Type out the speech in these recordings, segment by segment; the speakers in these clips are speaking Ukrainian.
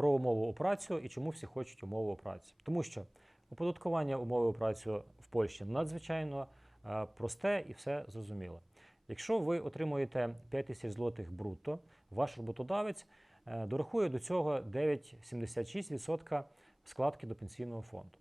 про умову опрацю і чому всі хочуть умову опрацю. Тому що оподаткування умови опрацю в Польщі надзвичайно е, просте і все зрозуміло. Якщо ви отримуєте 5 тисяч злотих брутто, ваш роботодавець е, дорахує до цього 9,76% складки до пенсійного фонду.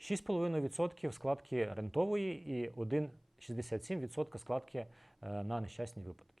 6,5% складки рентової і 1,67% складки е, на нещасні випадки.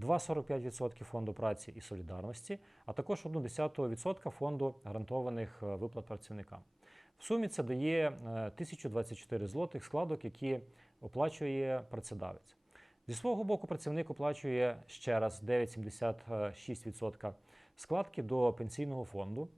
2,45% фонду праці і солідарності, а також 1,1% фонду гарантованих е, виплат працівникам. В сумі це дає е, 1024 злотих складок, які оплачує працедавець. Зі свого боку, працівник оплачує ще раз 9,76% складки до пенсійного фонду,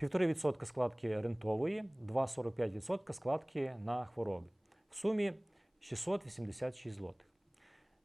1,5% складки рентової, 2,45% складки на хвороби. В сумі 686 злотих.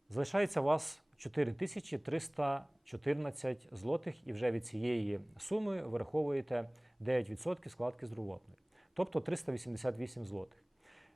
Залишається вас 4314 злотих, і вже від цієї суми вираховуєте 9% складки здоровотної, тобто 388 злотих.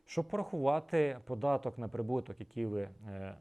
Щоб порахувати податок на прибуток, який ви е,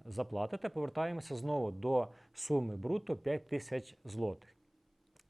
заплатите, повертаємося знову до суми брутто 5 тисяч злотих.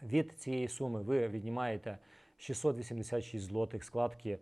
Від цієї суми ви віднімаєте 686 злотих складки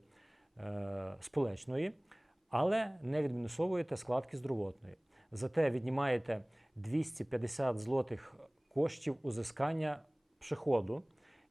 е, сполечної, але не відмінусовуєте складки здоровотної. Зате віднімаєте 250 злотих коштів узискання пшеходу,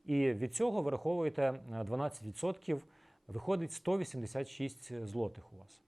і від цього вираховуєте е, 12%, виходить 186 злотих у вас.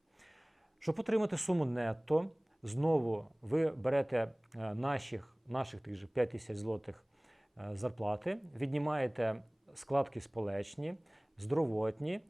Щоб отримати суму нетто, знову ви берете е, наших, наших тих же 5 тисяч злотих е, зарплати, віднімаєте складки сполечні, здоровотні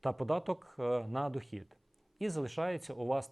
та податок е, на дохід. І залишається у вас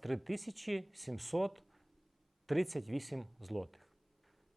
3738 злотих.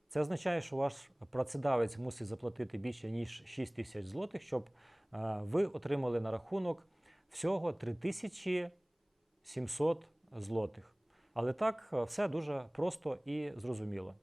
Це означає, що ваш працедавець мусить заплатити більше ніж 6 тисяч злотих, щоб е, ви отримали на рахунок всього 3700 злотих. Але так е, все дуже просто і зрозуміло.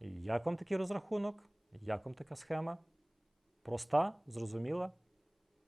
Як вам такий розрахунок? Як вам така схема? Проста, зрозуміла?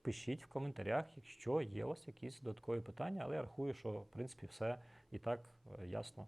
Пишіть в коментарях, якщо є у вас якісь додаткові питання, але я рахую, що в принципі все і так е, ясно